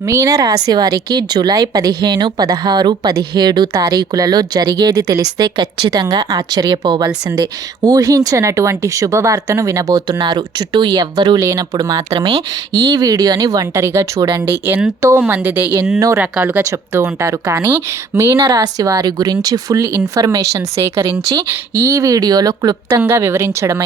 మీనరాశి వారికి జూలై పదిహేను పదహారు పదిహేడు తారీఖులలో జరిగేది తెలిస్తే ఖచ్చితంగా ఆశ్చర్యపోవాల్సిందే. ఊహించనటువంటి శుభవార్తను వినబోతున్నారు. చుట్టూ ఎవ్వరూ లేనప్పుడు మాత్రమే ఈ వీడియోని ఒంటరిగా చూడండి. ఎంతో మందిదే ఎన్నో రకాలుగా చెప్తూ ఉంటారు. కానీ మీనరాశి వారి గురించి ఫుల్ ఇన్ఫర్మేషన్ సేకరించి ఈ వీడియోలో క్లుప్తంగా వివరించడం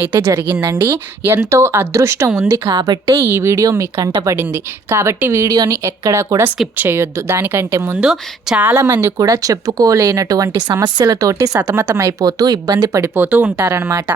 అయితే జరిగిందండి. ఎంతో అదృష్టం ఉంది కాబట్టే ఈ వీడియో మీ కంటపడింది కాబట్టి వీడియోని ఎక్కడా కూడా స్కిప్ చేయొద్దు. దానికంటే ముందు చాలామంది కూడా చెప్పుకోలేనటువంటి సమస్యలతోటి సతమతమైపోతూ ఇబ్బంది పడిపోతూ ఉంటారనమాట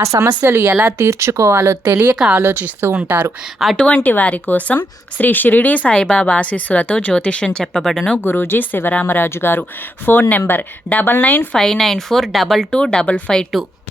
ఆ సమస్యలు ఎలా తీర్చుకోవాలో తెలియక ఆలోచిస్తూ ఉంటారు. అటువంటి వారి కోసం శ్రీ షిరిడి సాయిబాబా ఆశీస్సులతో జ్యోతిష్యం చెప్పబడును గురూజీ శివరామరాజు గారు. Phone number double nine five nine four double two double five two.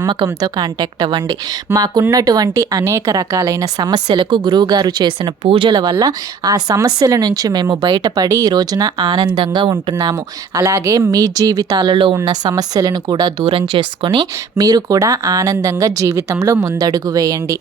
నమ్మకంతో కాంటాక్ట్ అవ్వండి. మాకున్నటువంటి అనేక రకాలైన సమస్యలకు గురువుగారు చేసిన పూజల వల్ల ఆ సమస్యల నుంచి మేము బయటపడి ఈ రోజున ఆనందంగా ఉంటున్నాము. అలాగే మీ జీవితాలలో ఉన్న సమస్యలను కూడా దూరం చేసుకొని మీరు కూడా ఆనందంగా జీవితంలో ముందడుగు వేయండి.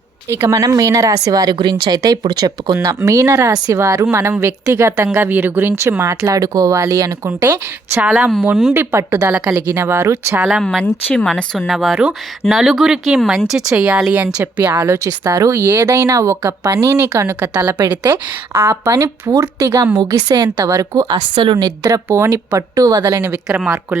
ఇక మనం మీనరాశి వారి గురించి అయితే ఇప్పుడు చెప్పుకుందాం. మీనరాశి వారు మనం వ్యక్తిగతంగా వీరి గురించి మాట్లాడుకోవాలి అనుకుంటే చాలా మొండి పట్టుదల కలిగిన వారు చాలా మంచి మనసున్నవారు నలుగురికి మంచి చేయాలి అని చెప్పి ఆలోచిస్తారు. ఏదైనా ఒక పనిని కనుక తలపెడితే ఆ పని పూర్తిగా ముగిసేంత వరకు అస్సలు నిద్రపోని పట్టు వదలని విక్రమార్కులు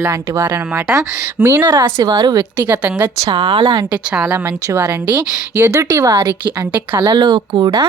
లాంటి వారనమాట మీనరాశి వారు వ్యక్తిగతంగా చాలా అంటే చాలా మంచివారండి. ఎదుటి వారికి అంటే కళలో కూడా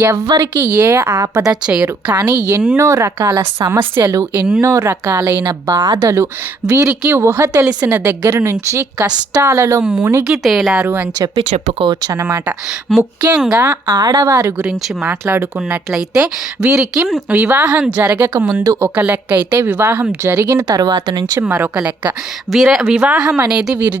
ఎవ్వరికి ఏ ఆపద చేయరు. కానీ ఎన్నో రకాల సమస్యలు ఎన్నో రకాలైన బాధలు వీరికి ఊహ తెలిసిన దగ్గర నుంచి కష్టాలలో మునిగి తేలారు అని చెప్పి చెప్పుకోవచ్చు అనమాట ముఖ్యంగా ఆడవారి గురించి మాట్లాడుకున్నట్లయితే వీరికి వివాహం జరగక ముందు ఒక లెక్క అయితే వివాహం జరిగిన తరువాత నుంచి మరొక లెక్క. వీర వివాహం అనేది వీరి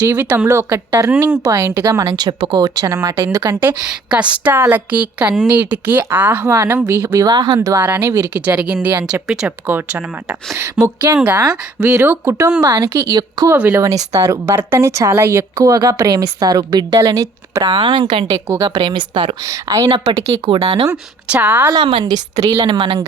జీవితంలో ఒక టర్నింగ్ పాయింట్గా మనం చెప్పుకోవచ్చు అనమాట ఎందుకంటే కష్టాలకి కన్నీటికి ఆహ్వానం వి వివాహం ద్వారానే వీరికి జరిగింది అని చెప్పి చెప్పుకోవచ్చు అనమాట ముఖ్యంగా వీరు కుటుంబానికి ఎక్కువ విలువనిస్తారు. భర్తని చాలా ఎక్కువగా ప్రేమిస్తారు. బిడ్డలని ప్రాణం కంటే ఎక్కువగా ప్రేమిస్తారు. అయినప్పటికీ కూడాను చాలామంది స్త్రీలను మనం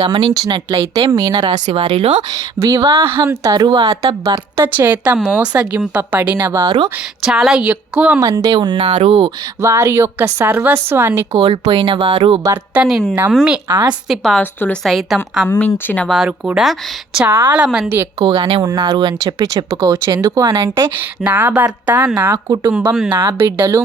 గమనించినట్లయితే మీనరాశి వారిలో వివాహం తరువాత భర్త చేత మోసగింపబడిన వారు చాలా ఎక్కువ మందే ఉన్నారు. వారి యొక్క సర్వస్వాన్ని కోల్పోయిన వారు భర్తని నమ్మి ఆస్తిపాస్తులు సైతం అమ్మించిన వారు కూడా చాలామంది ఎక్కువగానే ఉన్నారు అని చెప్పి చెప్పుకోవచ్చు. ఎందుకు అనంటే నా భర్త నా కుటుంబం నా బిడ్డలు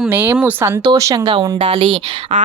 మేము సంతోషంగా ఉండాలి.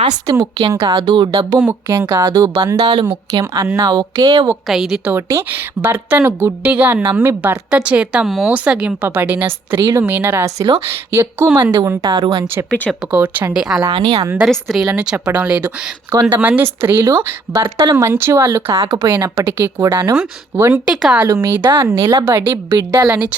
ఆస్తి ముఖ్యం కాదు డబ్బు ముఖ్యం కాదు బంధాలు ముఖ్యం అన్న ఒకే ఒక్క ఇదితోటి భర్తను గుడ్డిగా నమ్మి భర్త చేత మోసగింపబడిన స్త్రీలు మీనరాశిలో ఎక్కువ మంది ఉంటారు అని చెప్పి చెప్పుకోవచ్చండి. అలా అని అందరి స్త్రీలను చెప్పడం లేదు. కొంతమంది స్త్రీలు భర్తలు మంచి వాళ్ళు కాకపోయినప్పటికీ కూడాను ఒంటి కాలు మీద నిలబడి బిడ్డలని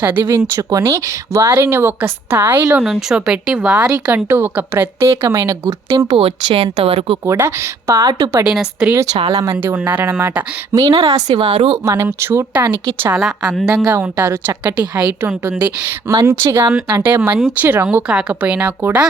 చదివించుకొని వారిని ఒక స్థాయిలో నుంచోపెట్టి వారికంటూ ఒక ప్రత్యేకమైన గుర్తింపు వచ్చేంత వరకు కూడా పాటుపడిన స్త్రీలు చాలామంది ఉన్నారనమాట మీనరాశి వారు మనం చూడటానికి చాలా అందంగా ఉంటారు చక్కటి హైట్ ఉంటుంది. మంచిగా అంటే మంచి రంగు కాకపోయినా కూడా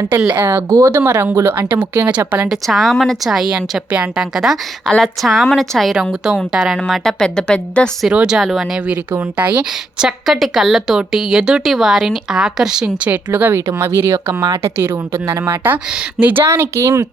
అంటే గోధుమ రంగులు అంటే ముఖ్యంగా చెప్పాలంటే చామన ఛాయి అని చెప్పి అంటాం కదా అలా చామన ఛాయి రంగుతో ఉంటారనమాట పెద్ద పెద్ద శిరోజాలు అనే వీరికి ఉంటాయి. చక్కటి కళ్ళతోటి ఎదుటి వారిని ఆకర్షించేట్లుగా వీటి వీరి యొక్క మాట తీరు ఉంటుందన్నమాట. నిజానికి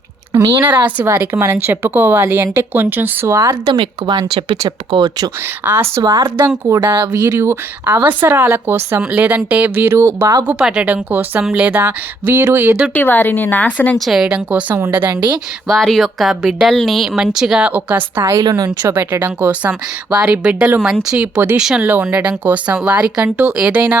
మీనరాశి వారికి మనం చెప్పుకోవాలి అంటే కొంచెం స్వార్థం ఎక్కువ అని చెప్పి చెప్పుకోవచ్చు. ఆ స్వార్థం కూడా వీరు అవసరాల కోసం లేదంటే వీరు బాగుపడడం కోసం లేదా వీరు ఎదుటి వారిని నాశనం చేయడం కోసం ఉండదండి. వారి యొక్క బిడ్డల్ని మంచిగా ఒక స్థాయిలో నుంచోబెట్టడం కోసం వారి బిడ్డలు మంచి పొజిషన్లో ఉండడం కోసం వారికంటూ ఏదైనా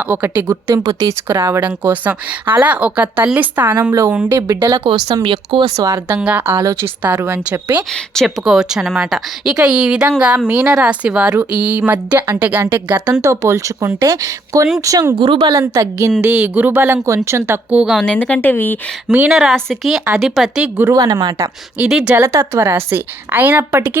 ఒకటి గుర్తింపు తీసుకురావడం కోసం అలా ఒక తల్లి స్థానంలో ఉండి బిడ్డల కోసం ఎక్కువ స్వార్థం విధంగా ఆలోచిస్తారు అని చెప్పి చెప్పుకోవచ్చు అనమాట ఇక ఈ విధంగా మీనరాశి వారు ఈ మధ్య అంటే అంటే గతంతో పోల్చుకుంటే కొంచెం గురుబలం తగ్గింది. గురుబలం కొంచెం తక్కువగా ఉంది. ఎందుకంటే ఈ మీనరాశికి అధిపతి గురువు అనమాట ఇది జలతత్వ రాశి. అయినప్పటికీ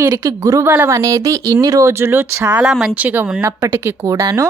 వీరికి గురుబలం అనేది ఇన్ని రోజులు చాలా మంచిగా ఉన్నప్పటికీ కూడాను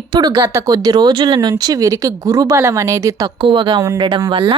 ఇప్పుడు గత కొద్ది రోజుల నుంచి వీరికి గురుబలం అనేది తక్కువగా ఉండడం వల్ల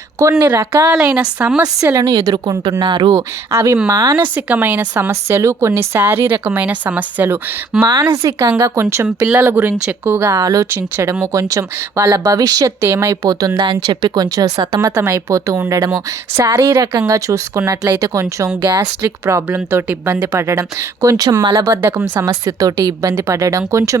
కొన్ని రకాలైన సమస్యలను ఎదుర్కొంటున్నారు. అవి మానసికమైన సమస్యలు కొన్ని శారీరకమైన సమస్యలు. మానసికంగా కొంచెం పిల్లల గురించి ఎక్కువగా ఆలోచించడము కొంచెం వాళ్ళ భవిష్యత్ ఏమైపోతుందా అని చెప్పి కొంచెం సతమతం అయిపోతూ ఉండడము. శారీరకంగా చూసుకున్నట్లయితే కొంచెం గ్యాస్ట్రిక్ ప్రాబ్లం తోటి ఇబ్బంది పడడం కొంచెం మలబద్ధకం సమస్యతోటి ఇబ్బంది పడడం కొంచెం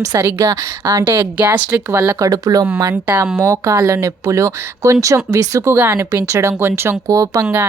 సరిగ్గా అంటే గ్యాస్ట్రిక్ వల్ల కడుపులో మంట మోకాళ్ళ నొప్పులు కొంచెం విసుగుగా అనిపించడం కొంచెం కోపంగా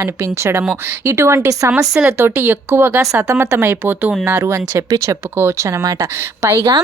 అనిపించడము ఇటువంటి సమస్యలతోటి ఎక్కువగా సతమతమైపోతూ ఉన్నారు అని చెప్పి చెప్పుకోవచ్చు అనమాట పైగా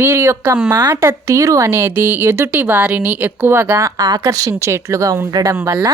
వీరి యొక్క మాట తీరు అనేది ఎదుటి వారిని ఎక్కువగా ఆకర్షించేట్లుగా ఉండడం వల్ల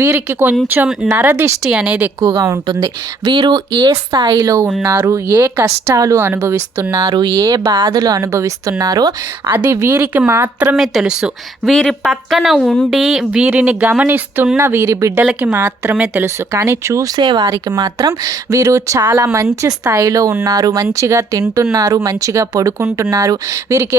వీరికి కొంచెం నరదిష్టి అనేది ఎక్కువగా ఉంటుంది. వీరు ఏ స్థాయిలో ఉన్నారు ఏ కష్టాలు అనుభవిస్తున్నారు ఏ బాధలు అనుభవిస్తున్నారో అది వీరికి మాత్రమే తెలుసు. వీరి పక్కన ఉండి వీరిని గమనిస్తున్న వీరి బిడ్డలకి మాత్రమే తెలుసు. కానీ చూసే వారికి మాత్రం వీరు చాలా మంచి స్థాయిలో ఉన్నారు మంచిగా తింటున్నారు మంచిగా పడుకుంటున్నారు. వీరికి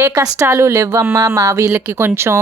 ఏ కష్టాలు లేవమ్మా మా వీళ్ళకి కొంచెం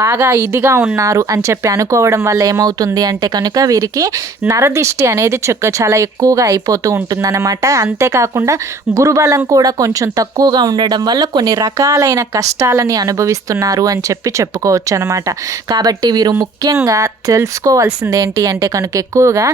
బాగా ఇదిగా ఉన్నారు అని చెప్పి అనుకోవడం వల్ల ఏమవుతుంది అంటే కనుక వీరికి నరదిష్టి అనేది చెక్క చాలా ఎక్కువగా అయిపోతూ ఉంటుందన్నమాట. అంతేకాకుండా గురుబలం కూడా కొంచెం తక్కువగా ఉండడం వల్ల కొన్ని రకాలైన కష్టాలని అనుభవిస్తున్నారు అని చెప్పి చెప్పుకోవచ్చు అనమాట కాబట్టి వీరు ముఖ్యంగా తెలుసుకోవాల్సింది ఏంటి అంటే కనుక ఎక్కువగా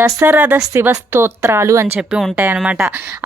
దశరథ శివస్తోత్రాలు అని చెప్పి ఉంటాయన్నమాట.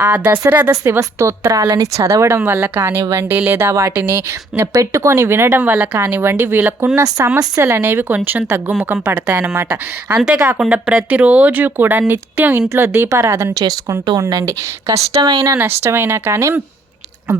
ఆ దశరథ శివస్తోత్రాలని చదవడం వల్ల కానివ్వండి లేదా వాటిని పెట్టుకొని వినడం వల్ల కానివ్వండి వీళ్ళకున్న సమస్యలు అనేవి కొంచెం తగ్గుముఖం పడతాయన్నమాట. అంతేకాకుండా ప్రతిరోజు కూడా నిత్యం ఇంట్లో దీపారాధన చేసుకుంటూ ఉండండి. కష్టమైన నష్టమైనా కానీ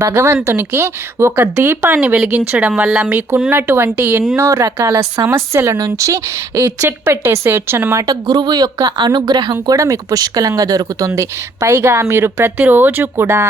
భగవంతునికి ఒక దీపాన్ని వెలిగించడం వల్ల మీకున్నటువంటి ఎన్నో రకాల సమస్యల నుంచి చెక్ పెట్టేసేయచ్చు అనమాట గురువు యొక్క అనుగ్రహం కూడా మీకు పుష్కలంగా దొరుకుతుంది. పైగా మీరు ప్రతిరోజు కూడా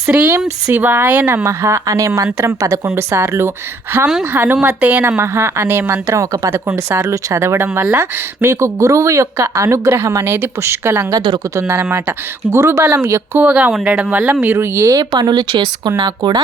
శ్రీం శివాయ నమః అనే మంత్రం పదకొండు సార్లు హం హనుమతే నమః అనే మంత్రం ఒక పదకొండు సార్లు చదవడం వల్ల మీకు గురువు యొక్క అనుగ్రహం అనేది పుష్కలంగా దొరుకుతుందన్నమాట. గురుబలం ఎక్కువగా ఉండడం వల్ల మీరు ఏ పనులు చేసుకున్నా కూడా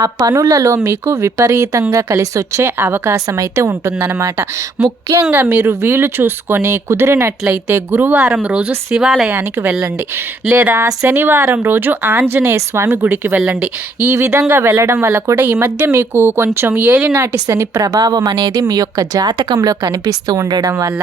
ఆ పనులలో మీకు విపరీతంగా కలిసి వచ్చే అవకాశం అయితే ఉంటుందన్నమాట. ముఖ్యంగా మీరు వీలు చూసుకొని కుదిరినట్లయితే గురువారం రోజు శివాలయానికి వెళ్ళండి. లేదా శనివారం రోజు ఆంజనేయ స్వామి గుడికి వెళ్ళండి. ఈ విధంగా వెళ్ళడం వల్ల కూడా ఈ మధ్య మీకు కొంచెం ఏలినాటి శని ప్రభావం అనేది మీ యొక్క జాతకంలో కనిపిస్తూ ఉండడం వల్ల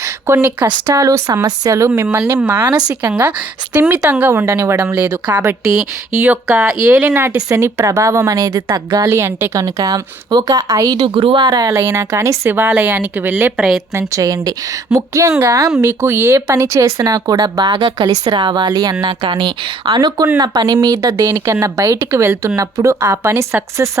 కొన్ని కష్టాలు సమస్యలు మిమ్మల్ని మానసికంగా స్థిమితంగా ఉండనివ్వడం లేదు. కాబట్టి ఈ యొక్క ఏలినాటి శని ప్రభావం అనేది తగ్గాలి అంటే కనుక ఒక ఐదు గురువారాలైనా కానీ శివాలయానికి వెళ్ళే ప్రయత్నం చేయండి. ముఖ్యంగా మీకు ఏ పని చేసినా కూడా బాగా కలిసి రావాలి అన్నా కానీ అనుకున్న పని మీద దేనికన్నా బయటికి వెళ్తున్నప్పుడు ఆ పని సక్సెస్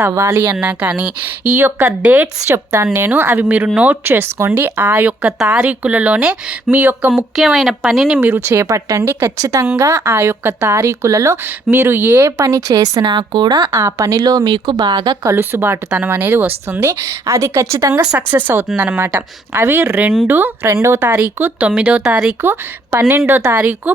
అవ్వాలి అన్నా కానీ ఈ యొక్క డేట్స్ చెప్తాను నేను అవి మీరు నోట్ చేసుకోండి. ఆ యొక్క తారీఖులలోనే మీ యొక్క ముఖ్యమైన పనిని మీరు చేపట్టండి. ఖచ్చితంగా ఆ యొక్క తారీఖులలో మీరు ఏ పని చేసినా కూడా కూడా ఆ పనిలో మీకు బాగా కలుసుబాటుతనం అనేది వస్తుంది. అది ఖచ్చితంగా సక్సెస్ అవుతుందన్నమాట. అవి రెండు రెండో తారీఖు తొమ్మిదో తారీఖు పన్నెండో తారీఖు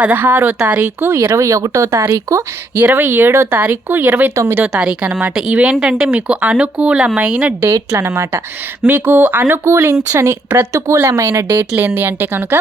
పదహారో తారీఖు ఇరవై ఒకటో తారీఖు ఇరవై ఏడో తారీఖు ఇరవై తొమ్మిదో తారీఖు అనమాట ఇవేంటంటే మీకు అనుకూలమైన డేట్లు అనమాట మీకు అనుకూలించని ప్రతికూలమైన డేట్లు ఏంటి అంటే కనుక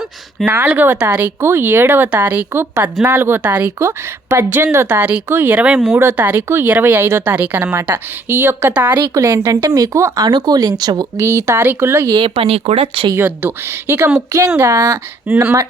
నాలుగవ తారీఖు ఏడవ తారీఖు పద్నాలుగో తారీఖు పద్దెనిమిదో తారీఖు ఇరవై మూడో తారీఖు ఇరవై ఐదో తారీఖు అనమాట ఈ యొక్క తారీఖులు ఏంటంటే మీకు అనుకూలించవు. ఈ తారీఖుల్లో ఏ పని కూడా చెయ్యొద్దు. ఇక ముఖ్యంగా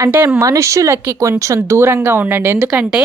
అంటే మనుషులకి కొంచెం దూరంగా ఉండండి. ఎందుకంటే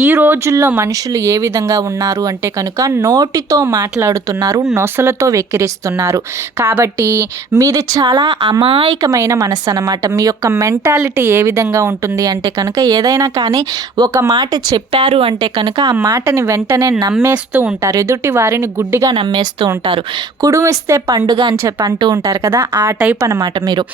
ఈ రోజుల్లో మనుషులు ఏ విధంగా ఉన్నారు అంటే కనుక నోటితో మాట్లాడుతున్నారు నొసలతో వెక్కిరిస్తున్నారు. కాబట్టి మీది చాలా అమాయకమైన మనసు అనమాట మీ యొక్క మెంటాలిటీ ఏ విధంగా ఉంటుంది అంటే కనుక ఏదైనా కానీ ఒక మాట చెప్పారు అంటే కనుక ఆ మాటని వెంటనే నమ్మేస్తూ ఉంటారు. ఎదుటి వారిని గుడ్డిగా నమ్మేస్తూ ఉంటారు. కుడుమిస్తే పండుగ అని చెప్పి అంటూ ఉంటారు కదా ఆ టైప్ అనమాట మీరు.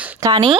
కానీ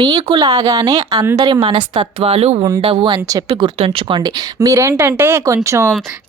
మీకు లాగానే అందరి మనస్తత్వాలు ఉండవు అని చెప్పి గుర్తుంచుకోండి. మీరేంటంటే కొంచెం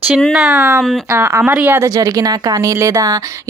చిన్న అమర్యాద జరిగినా కానీ లేదా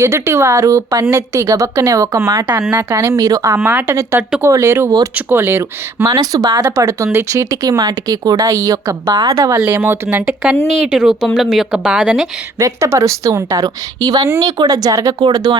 ఎదుటివారు పన్నెత్తి గబక్కనే ఒక మాట అన్నా కానీ మీరు ఆ మాటని తట్టుకోలేరు ఓర్చుకోలేరు. మనసు బాధపడుతుంది చీటికి మాటికి కూడా ఈ యొక్క బాధ వల్ల ఏమవుతుందంటే కన్నీటి రూపంలో మీ యొక్క బాధని వ్యక్తపరుస్తూ ఉంటారు. ఇవన్నీ కూడా జరగకూడదు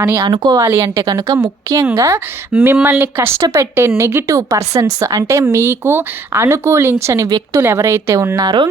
అని అనుకోవాలి అంటే కనుక ముఖ్యంగా మిమ్మల్ని కష్టపెట్టే నెగిటివ్ పర్సన్స్ అంటే మీకు అనుకూలించని వ్యక్తులు ఎవరైతే ఉన్నారో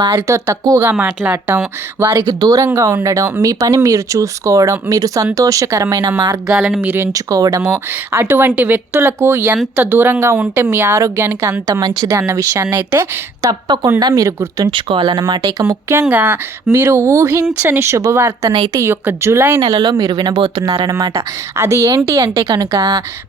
వారితో తక్కువగా మాట్లాడటం వారికి దూరంగా ఉండడం మీ పని మీరు చూసుకోవడం మీరు సంతోషకరమైన మార్గాలను మీరు ఎంచుకోవడము అటువంటి వ్యక్తులకు ఎంత దూరంగా ఉంటే మీ ఆరోగ్యానికి అంత మంచిది అన్న విషయాన్ని అయితే తప్పకుండా మీరు గుర్తుంచుకోవాలన్నమాట. ఇక ముఖ్యంగా మీరు ఊహించని శుభవార్తనైతే ఈ యొక్క జూలై నెలలో మీరు వినబోతున్నారనమాట అది ఏంటి అంటే కనుక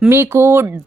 మీకు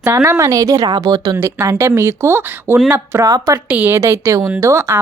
ధనం అనేది రాబోతుంది. అంటే మీకు ఉన్న ప్రాపర్టీ ఏదైతే ఉందో ఆ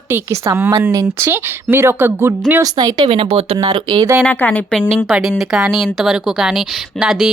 ప్రాపర్టీకి సంబంధించి మీరు ఒక గుడ్ న్యూస్ని అయితే వినబోతున్నారు. ఏదైనా కానీ పెండింగ్ పడింది కానీ ఇంతవరకు కానీ అది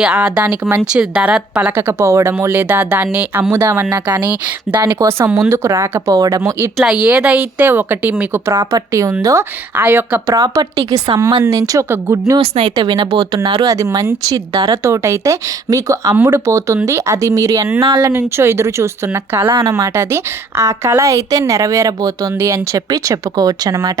దానికి మంచి ధర పలకకపోవడము లేదా దాన్ని అమ్ముదామన్నా కానీ దానికోసం ముందుకు రాకపోవడము ఇట్లా ఏదైతే ఒకటి మీకు ప్రాపర్టీ ఉందో ఆ యొక్క ప్రాపర్టీకి సంబంధించి ఒక గుడ్ న్యూస్ని అయితే వినబోతున్నారు. అది మంచి ధరతోటైతే మీకు అమ్ముడు పోతుంది. అది మీరు ఎన్నాళ్ళ నుంచో ఎదురు చూస్తున్న కళ అన్నమాట అది. ఆ కళ అయితే నెరవేరబోతుంది. అని చెప్పి చెప్పుకోవచ్చు అనమాట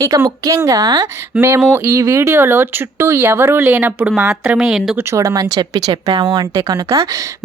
ఇక ముఖ్యంగా మేము ఈ వీడియోలో చుట్టూ ఎవరూ లేనప్పుడు మాత్రమే ఎందుకు చూడమని చెప్పి చెప్పాము అంటే కనుక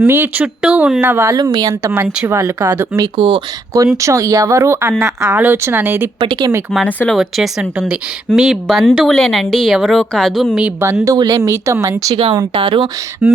మీ చుట్టూ ఉన్న వాళ్ళు మీ అంత మంచి వాళ్ళు కాదు. మీకు కొంచెం ఎవరు అన్న ఆలోచన అనేది ఇప్పటికే మీకు మనసులో వచ్చేసి ఉంటుంది మీ బంధువులేనండి ఎవరో కాదు. మీ బంధువులే మీతో మంచిగా ఉంటారు.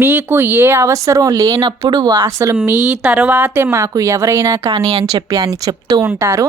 మీకు ఏ అవసరం లేనప్పుడు అసలు మీ తర్వాతే మాకు ఎవరైనా కానీ అని చెప్పి అని చెప్తూ ఉంటారు.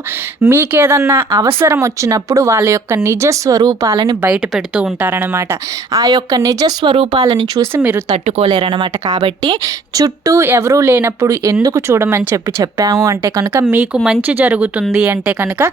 మీ మీకేదన్నా అవసరం వచ్చినప్పుడు వాళ్ళ యొక్క నిజ స్వరూపాలని బయట పెడుతూ ఉంటారనమాట ఆ యొక్క నిజ స్వరూపాలను చూసి మీరు తట్టుకోలేరనమాట కాబట్టి చుట్టూ ఎవరూ లేనప్పుడు ఎందుకు చూడమని చెప్పి చెప్పాము అంటే కనుక మీకు మంచి జరుగుతుంది అంటే కనుక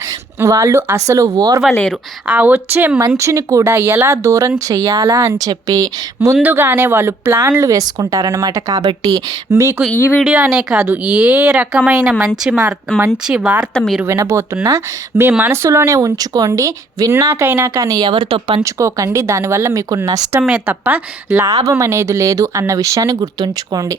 వాళ్ళు అసలు ఓర్వలేరు. ఆ వచ్చే మంచిని కూడా ఎలా దూరం చేయాలా అని చెప్పి ముందుగానే వాళ్ళు ప్లాన్లు వేసుకుంటారనమాట కాబట్టి మీకు ఈ వీడియో అనే కాదు ఏ రకమైన మంచి మార్ మంచి వార్త మీరు వినబోతున్నా మీ మనసులోనే ఉంచుకోండి. విన్నాకైనా కానీ ఎవరితో పంచుకోకండి. దానివల్ల మీకు నష్టమే తప్ప లాభం అనేది లేదు అన్న విషయాన్ని గుర్తుంచుకోండి.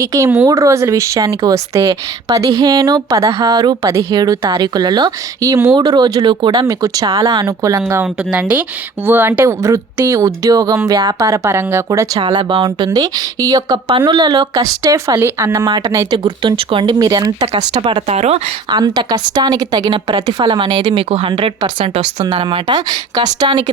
ఇక ఈ మూడు రోజుల విషయానికి వస్తే పదిహేను పదహారు పదిహేడు తారీఖులలో ఈ మూడు రోజులు కూడా మీకు చాలా అనుకూలంగా ఉంటుందండి. వ- అంటే వృత్తి ఉద్యోగం వ్యాపార పరంగా కూడా చాలా బాగుంటుంది. ఈ యొక్క పనులలో కష్టే ఫలి అన్న మాటనైతే గుర్తుంచుకోండి. మీరు ఎంత కష్టపడతారో అంత కష్టానికి తగిన ప్రతిఫలం అనేది మీకు హండ్రెడ్ పర్సెంట్ వస్తుందన్నమాట. కష్టానికి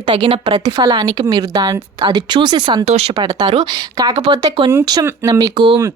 తగిన ప్రతిఫలానికి మీరు దాని అది చూసి సంతోషపడతారు. కాకపోతే కొంచెం మీకు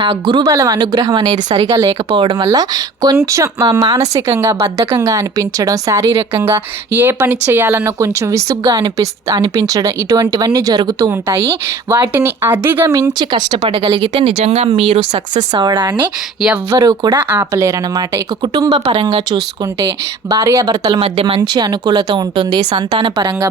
ఆ గురుబలం అనుగ్రహం అనేది సరిగా లేకపోవడం వల్ల కొంచెం మానసికంగా బద్ధకంగా అనిపించడం శారీరకంగా ఏ పని చేయాలన్నా కొంచెం విసుగ్గా అనిపిస్ అనిపించడం ఇటువంటివన్నీ జరుగుతూ ఉంటాయి. వాటిని అధిగమించి కష్టపడగలిగితే నిజంగా మీరు సక్సెస్ అవ్వడాన్ని ఎవ్వరూ కూడా ఆపలేరనమాట ఇక కుటుంబ పరంగా చూసుకుంటే భార్యాభర్తల మధ్య మంచి అనుకూలత ఉంటుంది సంతాన పరంగా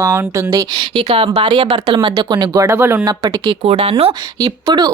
బాగుంటుంది. ఇక భార్యాభర్తల మధ్య కొన్ని గొడవలు ఉన్నప్పటికీ కూడాను ఇప్పుడు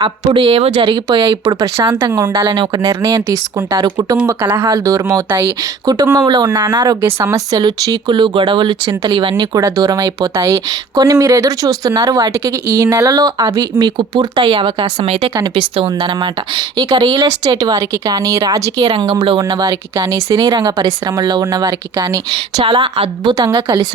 అప్పుడు ఏవో జరిగిపోయాయి ఇప్పుడు ప్రశాంతంగా ఉండాలని ఒక నిర్ణయం తీసుకుంటారు. కుటుంబ కలహాలు దూరం అవుతాయి కుటుంబంలో ఉన్న అనారోగ్య సమస్యలు చీకులు గొడవలు చింతలు ఇవన్నీ కూడా దూరం అయిపోతాయి కొన్ని మీరు ఎదురు చూస్తున్నారు వాటికి ఈ నెలలో అవి మీకు పూర్తయ్యే అవకాశం అయితే కనిపిస్తూ ఉందన్నమాట. ఇక రియల్ ఎస్టేట్ వారికి కానీ రాజకీయ రంగంలో ఉన్న వారికి కానీ సినీ రంగ పరిశ్రమల్లో ఉన్న వారికి కానీ చాలా అద్భుతంగా కలిసి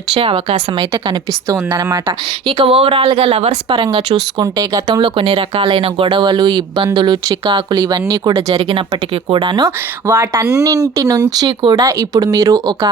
వచ్చే అవకాశం అయితే కనిపిస్తూ ఉందన్నమాట. ఇక ఓవరాల్గా లవర్స్ పరంగా చూసుకుంటే గతంలో కొన్ని రకాలైన గొడవలు ఇబ్బందులు చికాకులు ఇవన్నీ కూడా జరిగినప్పటికీ కూడాను వాటన్నింటి నుంచి కూడా ఇప్పుడు మీరు ఒక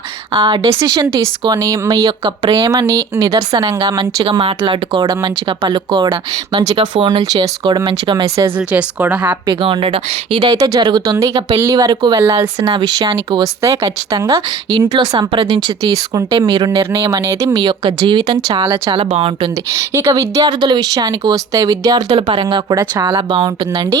డెసిషన్ తీసుకొని మీ యొక్క ప్రేమని నిదర్శనంగా మంచిగా మాట్లాడుకోవడం మంచిగా పలుకోవడం మంచిగా ఫోన్లు చేసుకోవడం మంచిగా మెసేజ్లు చేసుకోవడం హ్యాపీగా ఉండడం ఇదైతే జరుగుతుంది. ఇక పెళ్ళి వరకు వెళ్ళాల్సిన విషయానికి వస్తే ఖచ్చితంగా ఇంట్లో సంప్రదించి తీసుకుంటే మీరు నిర్ణయం అనేది మీ యొక్క జీవితం చాలా చాలా బాగుంటుంది. ఇక విద్యార్థుల విషయానికి వస్తే విద్యార్థుల పరంగా కూడా చాలా బాగుంటుంది. ఉంటుందండి.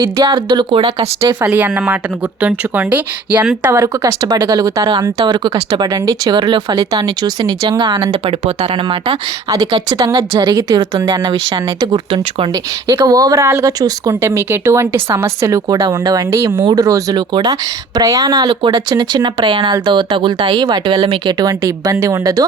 విద్యార్థులు కూడా కష్టే ఫలి అన్న మాటను గుర్తుంచుకోండి. ఎంతవరకు కష్టపడగలుగుతారో అంతవరకు కష్టపడండి. చివరిలో ఫలితాన్ని చూసి నిజంగా ఆనందపడిపోతారనమాట అది ఖచ్చితంగా జరిగి తీరుతుంది అన్న విషయాన్ని అయితే గుర్తుంచుకోండి. ఇక ఓవరాల్గా చూసుకుంటే మీకు ఎటువంటి సమస్యలు కూడా ఉండవండి. ఈ మూడు రోజులు కూడా ప్రయాణాలు కూడా చిన్న చిన్న ప్రయాణాలతో తగులుతాయి. వాటి వల్ల మీకు ఎటువంటి ఇబ్బంది ఉండదు.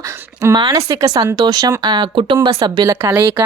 మానసిక సంతోషం కుటుంబ సభ్యుల కలయిక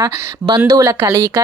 బంధువుల కలయిక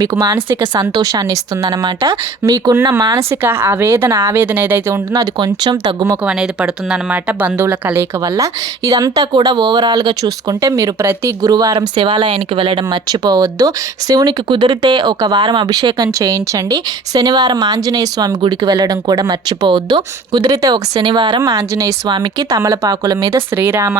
మీకు మానసిక సంతోషం సంతోషాన్ని ఇస్తుందన్నమాట మీకున్న మానసిక ఆవేదన ఆవేదన ఏదైతే ఉంటుందో అది కొంచెం తగ్గుముఖం అనేది పడుతుందన్నమాట బంధువుల కలయిక వల్ల. ఇదంతా కూడా ఓవరాల్గా చూసుకుంటే మీరు ప్రతి గురువారం శివాలయానికి వెళ్ళడం మర్చిపోవద్దు. శివునికి కుదిరితే ఒక వారం అభిషేకం చేయించండి. శనివారం ఆంజనేయ స్వామి గుడికి వెళ్ళడం కూడా మర్చిపోవద్దు. కుదిరితే ఒక శనివారం ఆంజనేయ స్వామికి తమలపాకుల మీద శ్రీరామ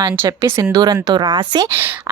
అని చెప్పి సింధూరంతో రాసి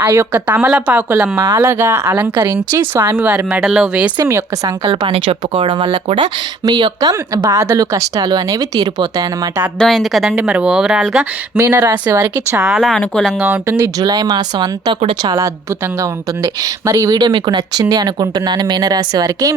ఆ యొక్క తమలపాకుల మాలగా అలంకరించి స్వామివారి మెడలో వేసి మీ యొక్క సంకల్పాన్ని చెప్పుకోవడం వల్ల కూడా మీ యొక్క బాధలు కష్టాలు అనేవి తీరిపోతాయి అన్నమాట అర్థమైంది కదండి? మరి ఓవరాల్గా మీనరాశి వారికి చాలా అనుకూలంగా ఉంటుంది. జూలై మాసం అంతా కూడా చాలా అద్భుతంగా ఉంటుంది. మరి ఈ వీడియో మీకు నచ్చింది అనుకుంటున్నాను. మీనరాశి వారికి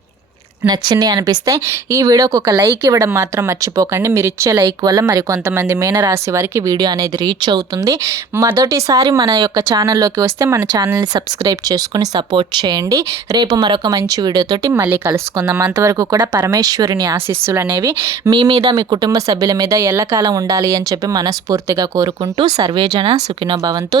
నచ్చింది అనిపిస్తే ఈ వీడియోకి ఒక లైక్ ఇవ్వడం మాత్రం మర్చిపోకండి. మీరు ఇచ్చే లైక్ వల్ల మరి కొంతమంది మీనరాశి వారికి వీడియో అనేది రీచ్ అవుతుంది. మొదటిసారి మన యొక్క ఛానల్లోకి వస్తే మన ఛానల్ని సబ్స్క్రైబ్ చేసుకుని సపోర్ట్ చేయండి. రేపు మరొక మంచి వీడియోతోటి మళ్ళీ కలుసుకుందాం. అంతవరకు కూడా పరమేశ్వరుని ఆశీస్సులు అనేవి మీ మీద మీ కుటుంబ సభ్యుల మీద ఎల్లకాలం ఉండాలి అని చెప్పి మనస్ఫూర్తిగా కోరుకుంటూ సర్వేజన సుఖినో భవంతు.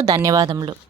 ధన్యవాదములు.